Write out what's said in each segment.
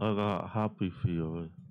I got happy feel. eh.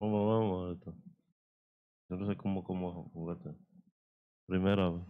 Vamos, vamos, esto. Yo no sé cómo, cómo jugaste. Primera vez.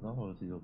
Ver si yo.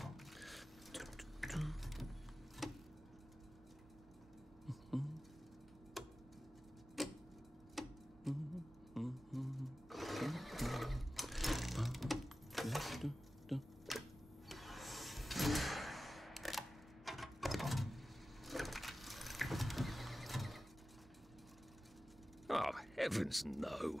Oh, heavens no.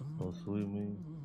Oh, no swimming.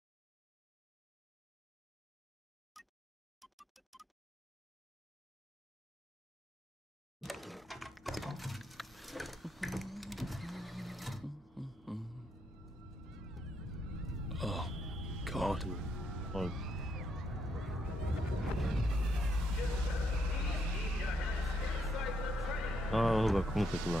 Go?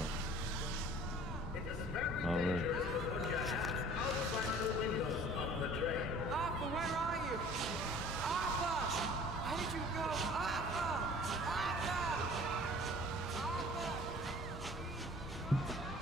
Arthur! Arthur!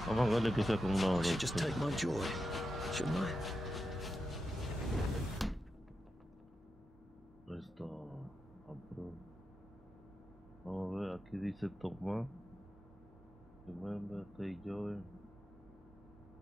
Vamos a verle que sea con una I hora. should just take my joy, shouldn't I?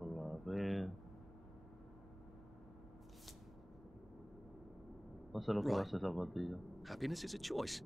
La B. No sé lo que va a hacer esa. Happiness is a choice.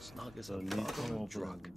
Snug a a drug. por-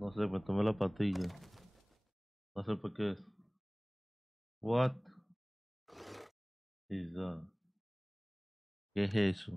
No sé, me tomé la patilla. No sé por qué. What is that? ¿Qué es eso?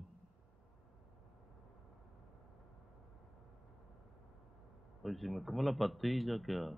Oye, si me tomo la patilla, ¿qué hago?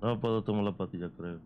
No puedo tomar la patilla, creo.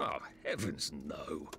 Oh, heavens no.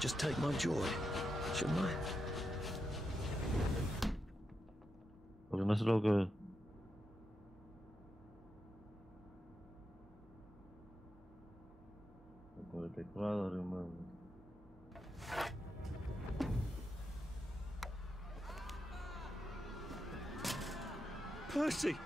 Should just take my joy, shouldn't I? Porque no sé lo que. El teclado, hermano. Percy!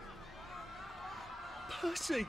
Percy!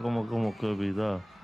Como, como que olvidar.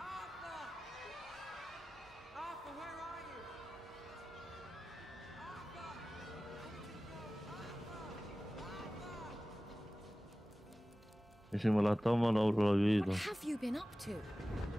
What have you been up to?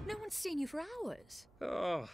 No one's seen you for hours. Ah,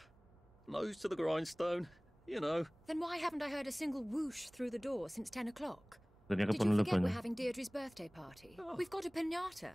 nose to the grindstone, you know. Then why haven't I heard a single whoosh through the door since 10 o'clock? Did you ponerle forget we're having Deirdre's birthday party? Oh. We've got a pinata.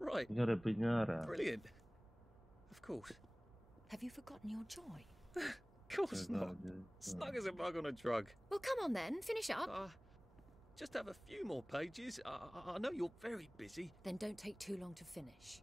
Right, Señora piñata. brilliant. Of course. Have you forgotten your joy? Of course not. Snug as a bug on a drug. Well, come on then, finish up. Uh, just have a few more pages. I, I- I know you're very busy. Then don't take too long to finish.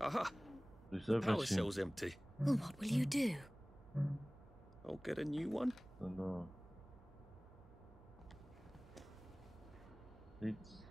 Aha, The power Reserve cell's empty. Well, what will you do? I'll get a new one. No. It's.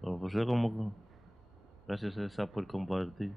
Pero pues yo como que- Gracias esa por compartir.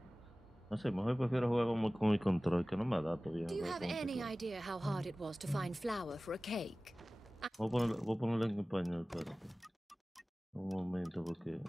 No sé, mejor prefiero jugar con, con mi control, que no me da todavía. Do you have el any idea how hard it was to find flour for a cake? Voy a ponerle, voy a ponerle en español, espérate. Un momento, porque.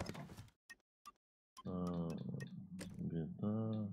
Ah, ambiental.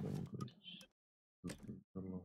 Language. Subtítulo.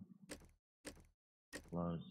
Flash.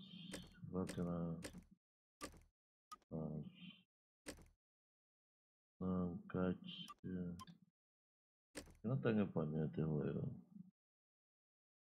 Background. Flash. Ah, catch. No está en español este juego.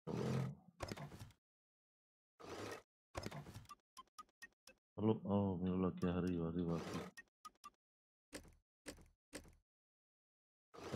Bueno. Solo- Oh, míralo aquí arriba, arriba. Aquí.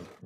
Ok.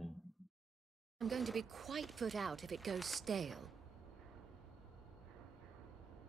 I'm going to be quite put out if it goes stale.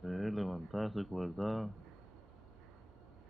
Eh, levantarse, guardar.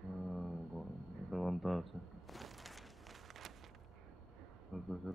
Ah, gu- levantarse.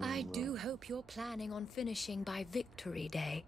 I do hope you're planning on finishing by Victory Day.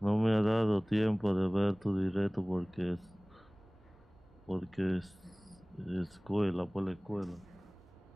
No me ha dado tiempo de ver tu directo porque es porque es, es escuela por la escuela.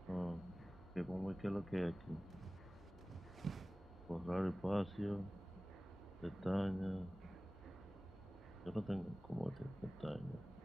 Ah, que como es que es lo que hay aquí. Borrar espacio, pestañas. Yo no tengo como de pestañas.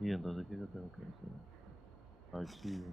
Y entonces, ¿qué yo tengo que hacer? Archivo.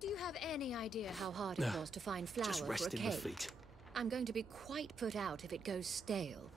Do you have any idea how hard it No, was to find flour Just for a resting my cake? feet. I'm going to be quite put out if it goes stale.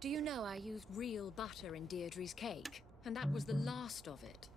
Do you know I used real butter in Deirdre's cake? And that was the last of it.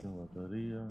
Sin batería.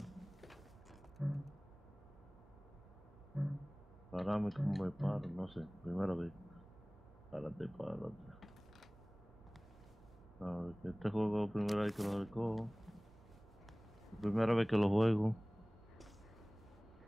Parame como me paro, no sé. Primera vez. Párate, párate. A ver, este juego primera vez que lo recojo. Primera vez que lo juego.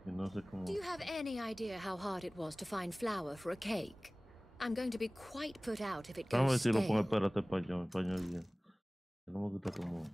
Y no sé cómo. Do you have any idea how hard it was to find flour for a cake? I'm going to be quite put out if it Vamos a ver goes si lo pongo stale. espérate español, español bien. No me gusta como.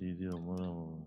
Idioma.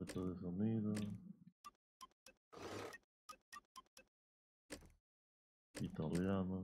Efecto de sonido. Italiano.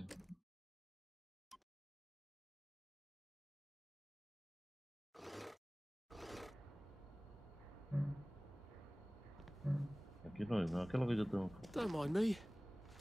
Aquí no hay nada. ¿Qué es lo que yo tengo que Don't mind me.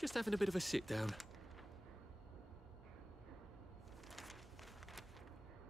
Just having a bit of a sit down.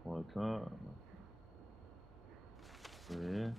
Me viene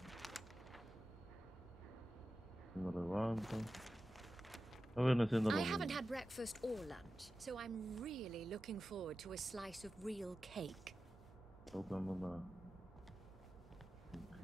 I haven't had breakfast or lunch, so I'm really looking forward to a slice of real cake.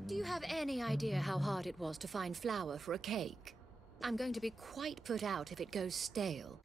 Do you have any idea how hard it was to find flour for a cake? I'm going to be quite put out if it goes stale.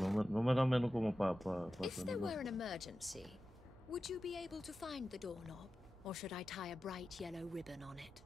No me, no me da menos como para pa, pa If there were an emergency, would you be able to find the doorknob? Or should I tie a bright yellow ribbon on it?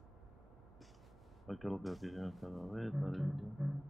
Gaveta, revisión.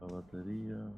la batería.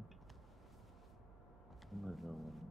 ¿Dónde está, mano?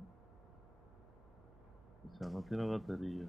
O sea, no tiene batería.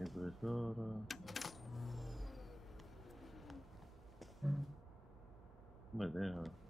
Impresora. Me deja.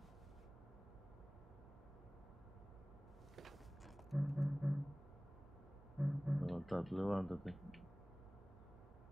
Levántate, levántate.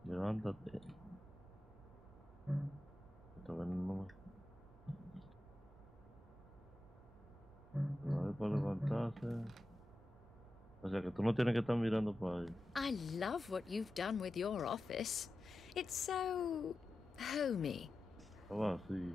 Levántate. Está más. A ver para levantarse. O sea que tú no tienes que estar mirando para ahí. I love what you've done with your office. It's so homey. Vacío.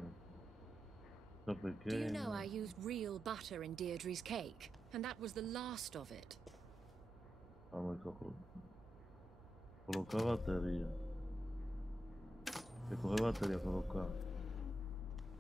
Está Do you know I used real butter in Deirdre's cake? And that was the last of it. Vamos a colo- colocar batería. Que coge batería, colocar.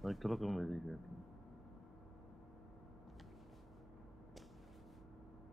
Ay, ¿qué es lo que me dice aquí?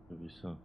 Revisar.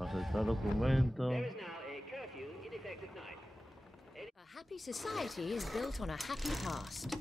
Aceptar documento. There is now a curfew in effect at night. A happy society is built on a happy past.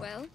Well,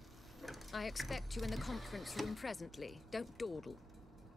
I expect you in the conference room presently. Don't dawdle.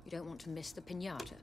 You don't want to miss the pinata.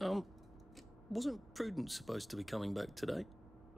Um, wasn't Prudence supposed to be coming back today?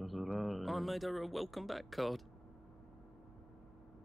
I made her a welcome back card.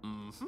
Mm-hmm.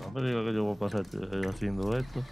No me diga que yo voy a pasar haciendo esto.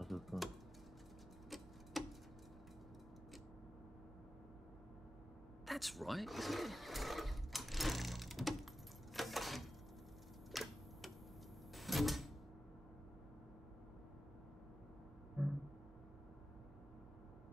Aceptar. That's right, isn't it?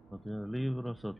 No tiene libros, o tiene que levantar. Tengo que buscar. Libro por aquí. Es lo muy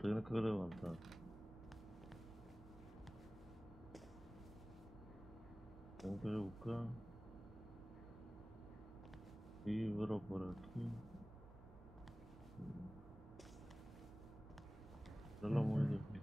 difícil.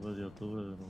Pues ya tuve lo mismo.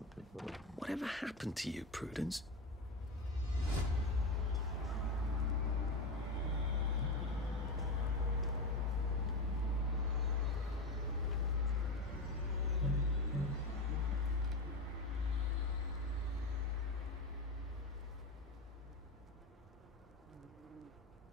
Ok, por aquí. Whatever happened to you, Prudence?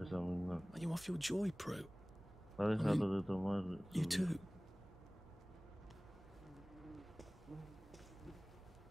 Esa misma. Are you off your joy, Prue? Va a dejarlo de tomar. You too.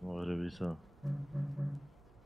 Vamos a revisar.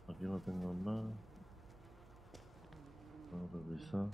Aquí no tengo nada. Vamos a revisar.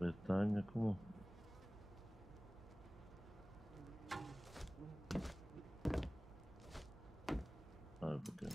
Pestañas, ¿cómo? A ver, porque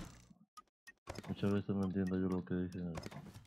muchas veces no entiendo yo lo que dicen. aquí.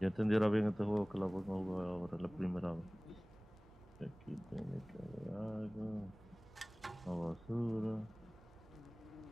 Ya entendiera bien este juego que la pongo a jugar ahora, la primera vez. Aquí tiene que haber algo. La basura.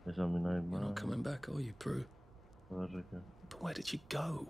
Examinar You're más. not coming back, are you, Prue? A ver. But where did she go?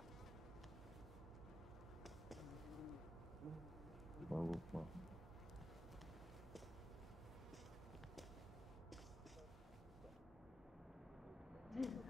Va a.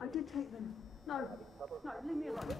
I did take them. No, no, leave me alone.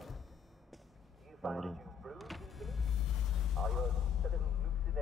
Abre.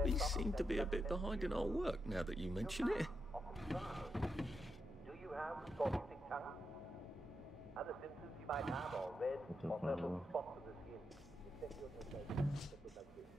We seem to be a bit behind in our work now that you mention it. Do you have polycystic tongue? Other symptoms you might have are red or purple spots on the skin. Check your nose. Check your like this.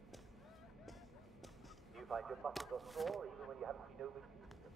Do you find your muscles are sore even when you haven't been overusing them?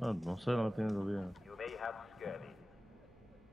Ah, no sé, no lo entiendo. You may have scurvy.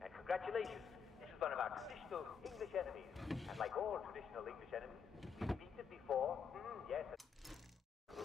And congratulations, this is one of our traditional English enemies. And like all traditional English enemies, we've beaten before. Mm, yes, and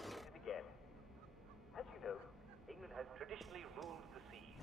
beat again. As you know, England has traditionally ruled the seas.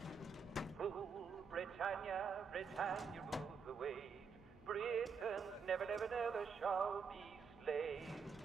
Rule Britannia, Britannia rules the waves. Britons never, never, never shall be slaves.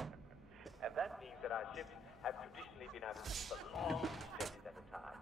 and that means that our ships have traditionally been out at for long stretches at a time.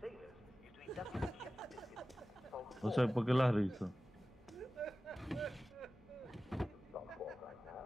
Sailors used to eat nothing but ship's biscuits. salt No sé por qué la risa. Not pork right now.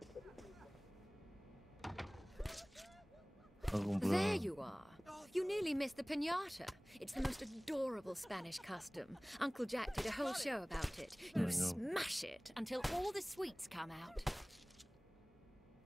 No compré Oh, there you are. You nearly missed the pinata. It's the most adorable Spanish custom. Uncle Jack did a whole show about it. You I smash it until all the sweets come out.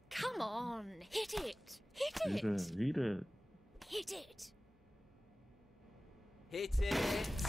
Come on, hit it. Hit Eat it. it, eat it. Hit it. Hit it!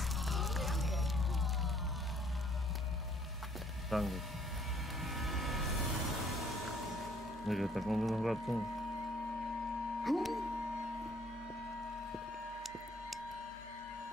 Sangre. Mira que está comiendo un ratón.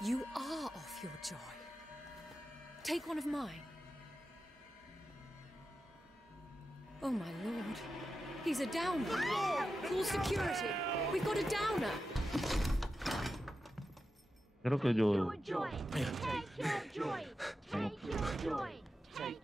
You are off your joy. Take one of mine. Oh, my lord. He's a downer. Call security. We've got a downer. Creo que yo. joy. Take your joy. Take your joy. Take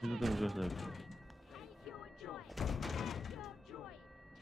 time to ask for that raise. eh, Take your joy. Take your joy.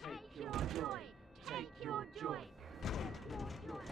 ¿Qué yo tengo que hacer? Take your joy. Take your joy. Take your joy.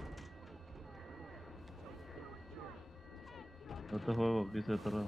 Take your joy. Este juego aquí se trata.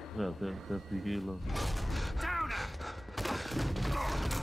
O sea, te, te sigilo. Got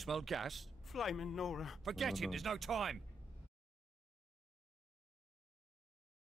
smell gas? Flaming Nora. Forget him, there's no time.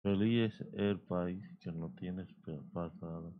Feliz es el país que no tiene espe- pasado.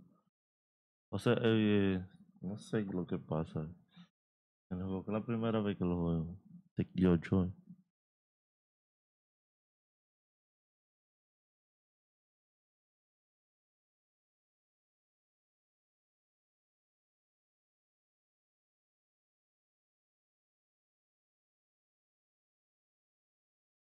O sea, eh, no sé lo que pasa. En el juego que es la primera vez que lo juego. Te yo joy.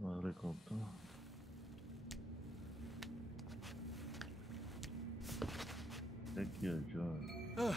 Madre todo. Take your joy.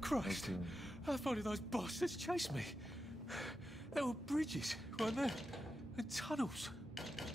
Christ. Okay. How far did those bastards chased me? There were bridges, weren't there? And tunnels.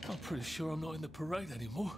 I'm pretty sure I'm not in the parade anymore.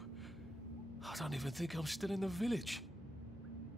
I don't even think I'm still in the village.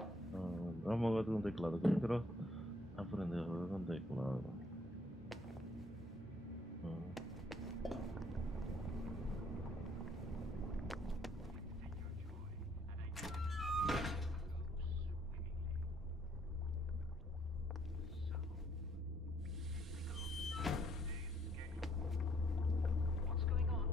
Ah, vamos a jugar con teclado. que Yo quiero aprender a teclado. Ah.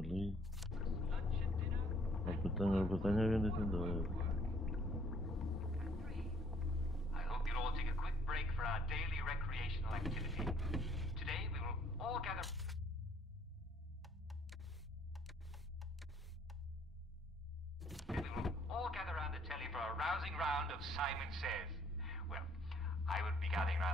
ali. As montanhas, as montanhas vendem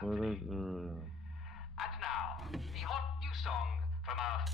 company. que. And now, the hot new song from our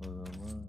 Además.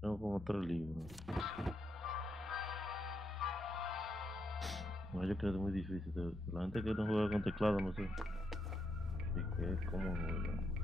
Tengo como tres libros. No, yo creo que es muy difícil. La gente que no juega con teclado, no sé. Y que es como juega.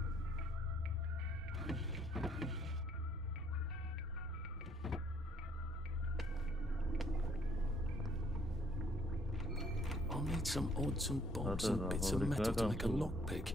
Some odds and bobs and bits of metal to make a lockpick.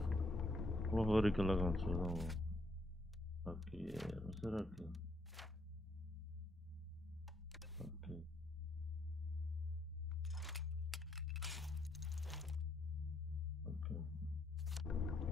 ¿Cómo fabrica la canción? Aquí, ¿no será que? Okay.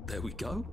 There we go.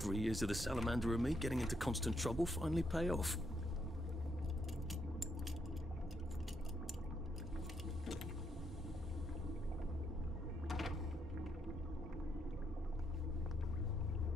Three years of the salamander and me getting into constant trouble finally pay off.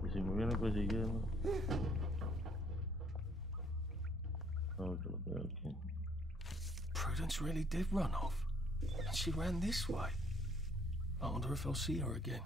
Y si me vienen persiguiendo. A ver qué lo veo aquí. Prudence really did run off. And she ran this way. I wonder if I'll see her again.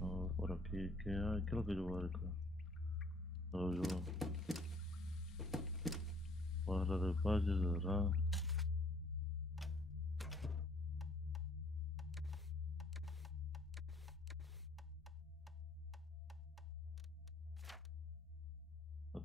A ver, por aquí, ¿qué hay? ¿Qué es lo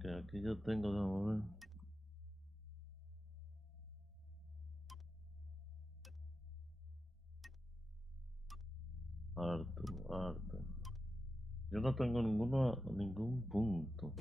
Aquí yo tengo, déjame ver. Harto, harto. Yo no tengo ninguno, ningún punto.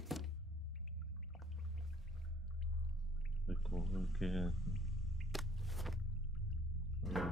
Recoger qué es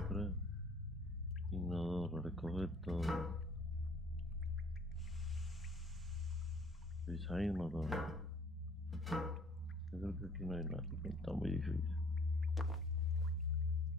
tres. Inodoro, recoger todo. Design inodoro. Yo creo que aquí no hay nada, que está muy difícil.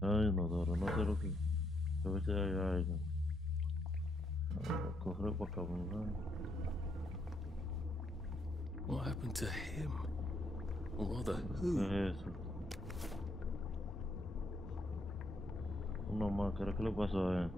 Ay, inodoro, no sé lo que. A veces hay algo. Correr para caminar. What happened to him? Or rather, ¿Qué who? es eso? Una máscara, ¿qué le pasó a él?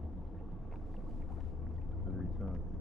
Revisar.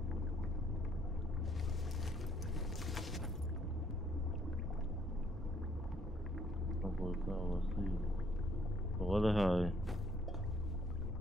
No puede estar vacío. Lo voy a dejar ahí.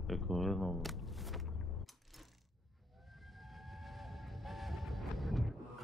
Escoger no.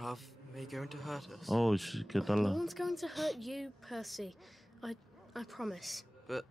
Are they going to hurt us? Oh, sh- ¿qué tal? No la- one's going to hurt you, Percy. I, I promise. But,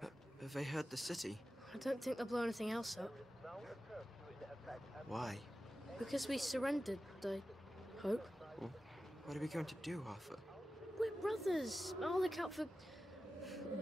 but have they hurt the city? I don't think they'll blow anything else up. Why? Because we surrendered, I hope. Well, what are we going to do, Arthur? Brothers. I'll look out for.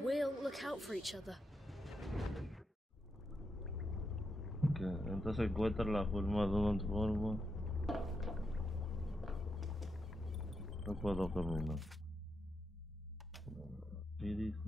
We'll look out for each other. Ok, entonces encuentra la forma de una forma. No puedo caminar. Aquí dice.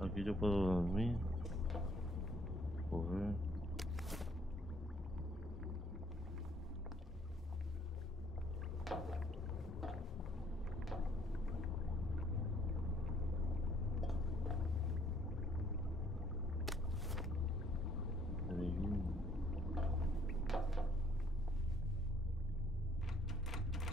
Aquí yo puedo dormir. Coger.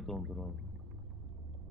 Habla de control.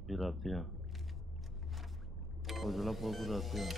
Piratea. Pues yo la puedo piratear.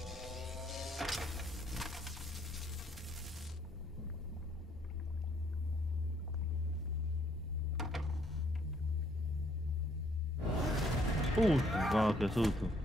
Uh, wow, qué susto.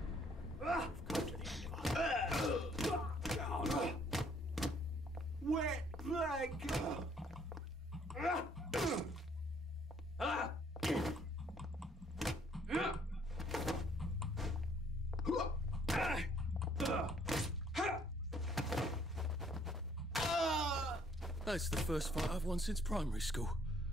That's the first fight I've won since primary school.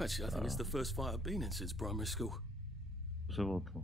Actually, I think it's ah. the first fight I've been in since primary school. Ese voto.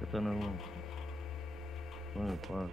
¿Qué tenemos? No me pasa.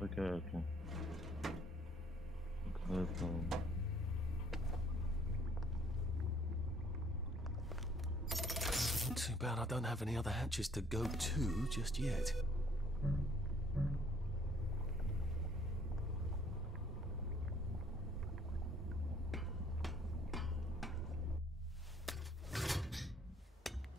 Ok, ok. Correcto. Too bad I don't have any other hatches to go to just yet.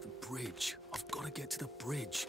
The bridge. I've got to get to the bridge.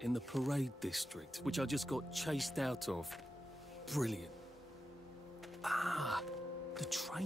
In the parade district, which I just got chased out of. Brilliant.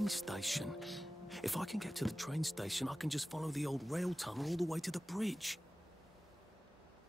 Train station. If I can get to the train station, I can just follow the old rail tunnel all the way to the bridge.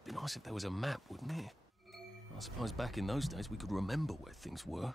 Be nice if there was a map, wouldn't it? I suppose back in those days we could remember where things were.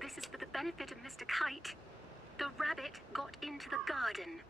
This is for the benefit of Mr. Kite. The rabbit got into the garden.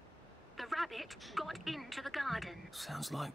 The rabbit got into the garden. Sounds like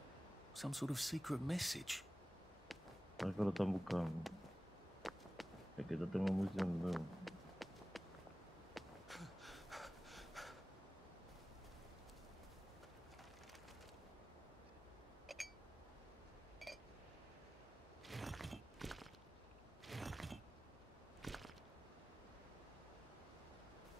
some sort of secret message. ¿Sabes que lo están buscando? Es que yo tengo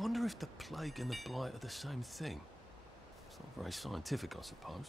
wonder if the plague and the blight are the same thing. It's not very scientific, I suppose.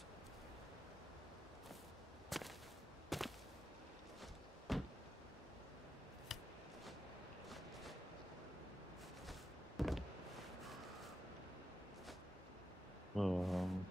Um,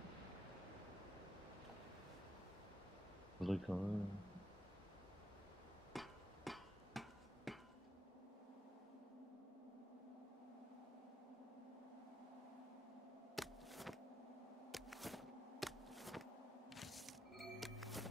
look on.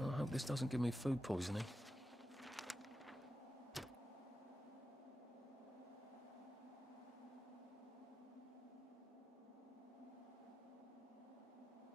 I hope this doesn't give me food poisoning.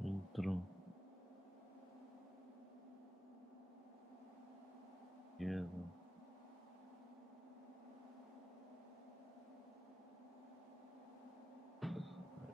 Intro. Izquierda.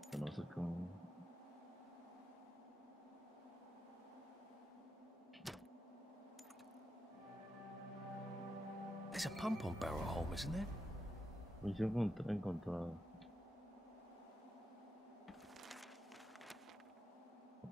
Esto no sé cómo. There's a pump on Barrel Home, isn't there? Contra- encontrada.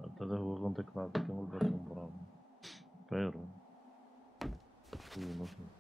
Antes de jugar con teclado tengo que acostumbrarme. Pero. Sí, no sé.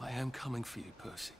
I am coming for you, Percy.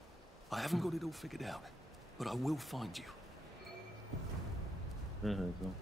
I haven't got it all figured out, but I will find you. ¿Qué es eso?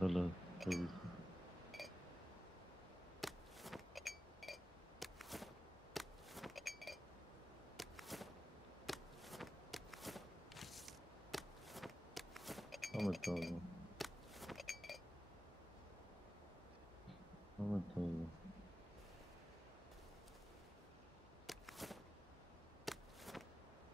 Solo reviso. Dame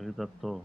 Todo.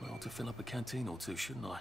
I ought to fill up a canteen or two, shouldn't I?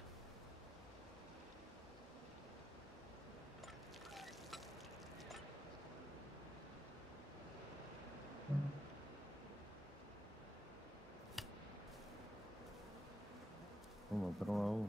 Vamos, mataron a uno.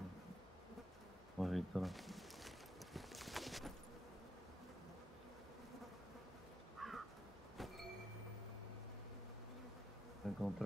Vamos a evitar.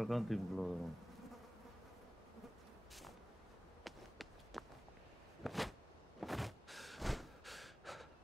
Encontró cantimplora.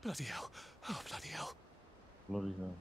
Bloody hell. Oh, bloody hell. Gloria.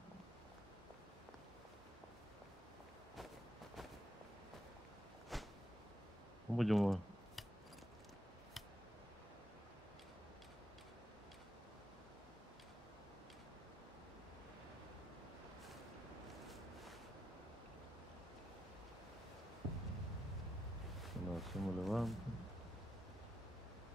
¿Cómo yo? No,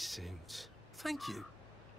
Nice suit. Thank you.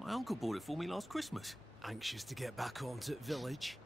My uncle bought it for me last Christmas. Anxious to get back home to the village?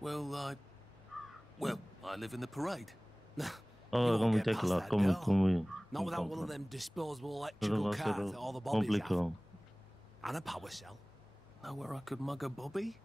Well, I... Well, I live in the parade. Ahora como get past tecla, that como, girl. como. Not without one of them disposable electrical Pero cars that all the bobbies have. complicado. And a power cell. Know where I could mug a bobby?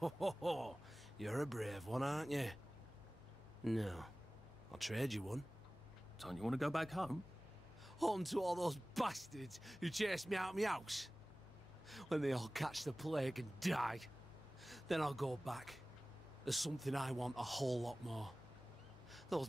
You're a brave one, aren't you? No. I'll trade you one. Don't you want to go back home? Home to all those bastards who chased me out of my house. When they all catch the plague and die, then I'll go back. There's something I want a whole lot more. Those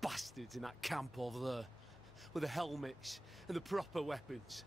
bastards in that camp over there, with the helmets and the proper weapons.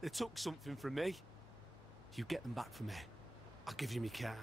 They took something from me. You get them back for me. I'll give you my card.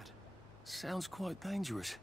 Sounds quite dangerous,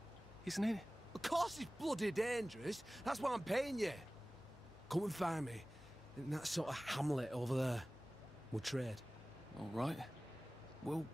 isn't it? Of course it's bloody dangerous. That's why I'm paying you. Come and find me in that sort of hamlet over there. We'll trade. All right. Well,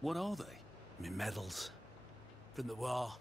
what are they? Me medals. From the war.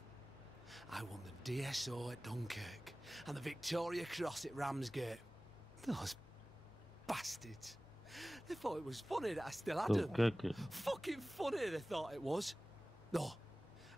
I won the DSO at Dunkirk and the Victoria Cross at Ramsgate. Those bastards. They thought it was funny that I still had Oh, them. ¿qué, qué? Fucking funny they thought it was. No,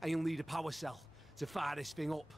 I only need a power cell to fire this thing up.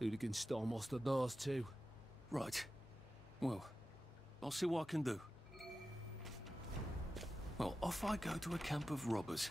Hooligan stole most of those too. Right. Well, I'll see what I can do. Well, off I go to a camp of robbers.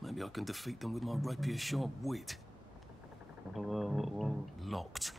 Maybe I can defeat them with my rapier sharp wit. Whoa, whoa, whoa. Locked.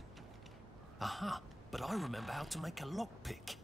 Aha, but I remember how to make a lockpick.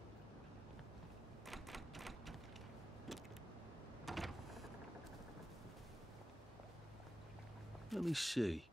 Let me see.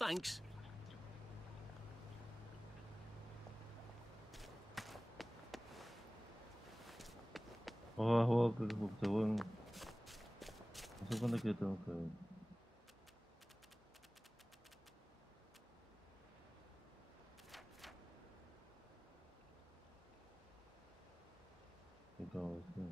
Thanks. Juega, juega, que que te jueguen. No sé cuándo es que tengo que. ¿Qué acabo de hacer?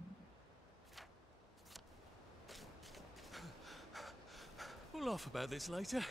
We'll laugh about this later.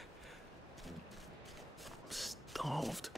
Starved.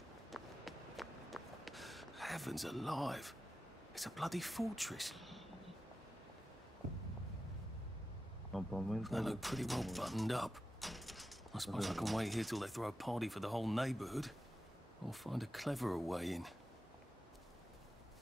Heavens alive. It's a bloody fortress. They look pretty well buttoned up. I suppose I can wait here till they throw a party for the whole neighborhood. Or find a cleverer way in.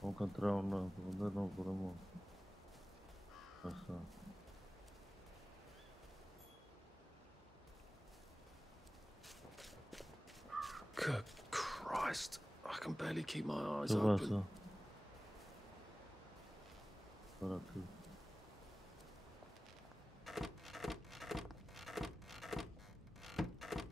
Vamos a encontrar una. ¿Por dónde no Christ. I can barely keep my eyes ¿Qué open. Para tú.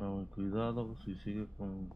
Vamos, cuidado si sigue con.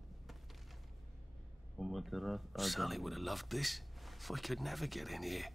con. Sally would have loved this. If we could never get in here.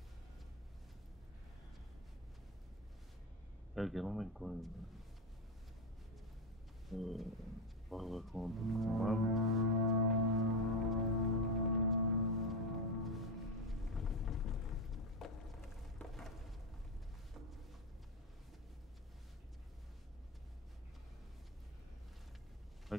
Que no me encuentro. Eh,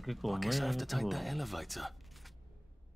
I guess I have to take that elevator.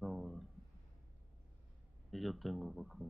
No. Yo tengo que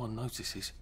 one notices.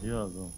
Diablo.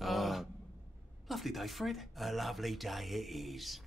Uh, lovely day, Fred. A lovely day it is.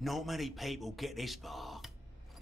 Not many people get this far.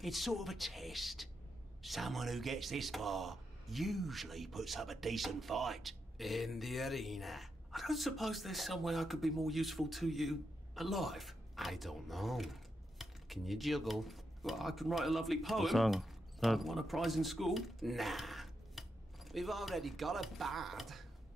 It's sort of a test. Someone who gets this far usually puts up a decent fight. In the arena. I don't suppose there's some way I could be more useful to you alive. I don't know. Can you juggle? Well, I can write a lovely poem. Pasang. I uh, won a prize in school. Nah. We've already got a bad.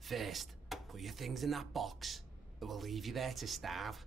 First, put your things in that box. It will leave you there to starve.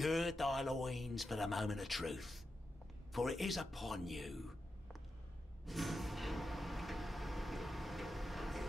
Gird thy loins for the moment of truth, for it is upon you.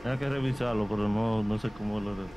Hay que revisarlo, pero no, no sé cómo lo haré.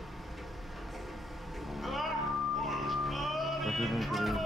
Ha sido increíble.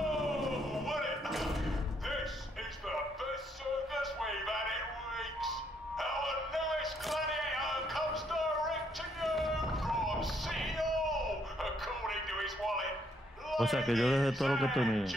Sea que yo dejé todo lo que tenía.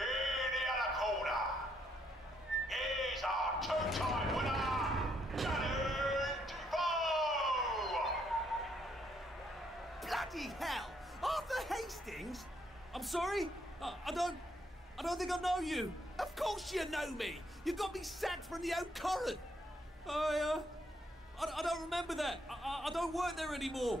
Work there anymore.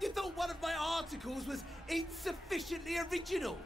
You thought one of my articles was insufficiently original?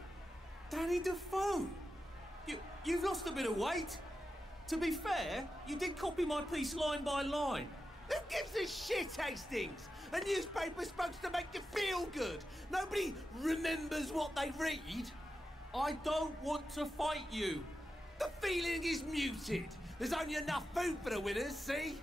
Danny Defoe? You, you've lost a bit of weight. To be fair, you did copy my piece line by line. Who gives a shit, Hastings? A newspaper's supposed to make you feel good. Nobody remembers what they read. I don't want to fight you. The feeling is muted. There's only enough food for the winners, see?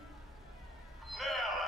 Now,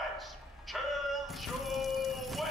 one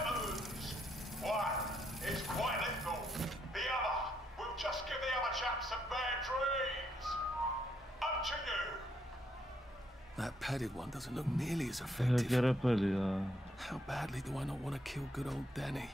That padded one doesn't look nearly as effective. Yeah. How badly do I not want to kill good old Danny?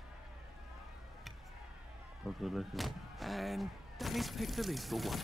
And Danny's picked the lethal one.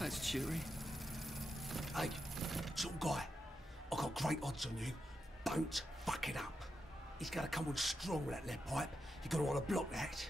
That's cheery. Hey, some guy, I got great odds on you. Don't fuck it up. He's got to come on strong with that lead pipe. You're gonna want to block that.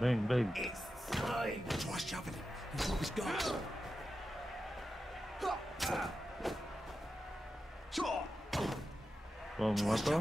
Ven, ven. Try shoving him. Vamos matar.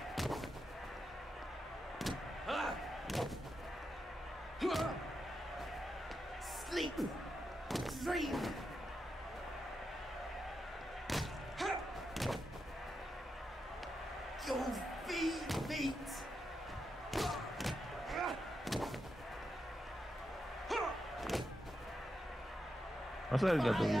Acércate, tío.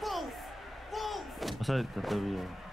Wolf! Wolf! Acércate, bien.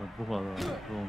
Empujado. Pum.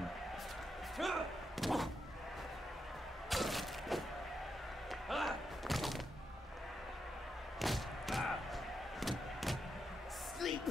Sleep!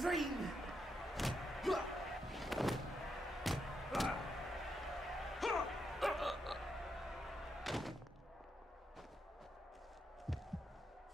Dream!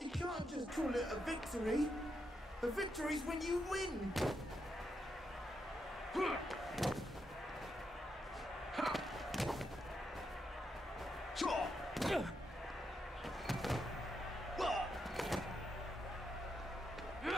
You can't just call it a victory. is when you win.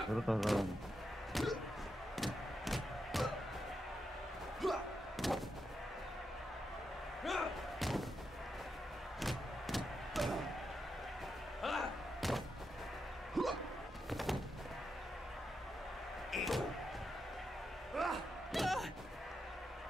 Pero está raro.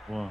Wow.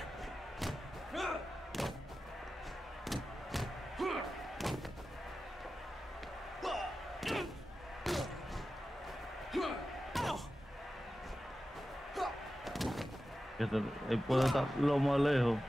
él puede estar lo más lejos.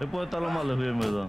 Él puede estar lo más lejos, en verdad.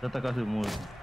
Ya está casi muerto.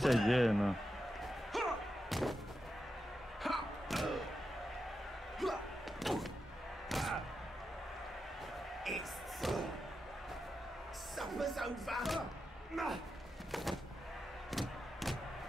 się dzieje, no.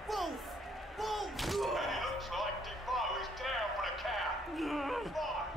Wolf! Wolf!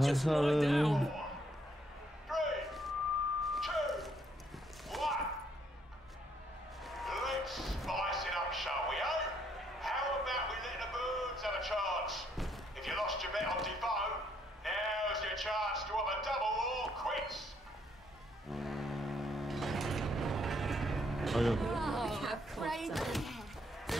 Just lie down!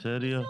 serio?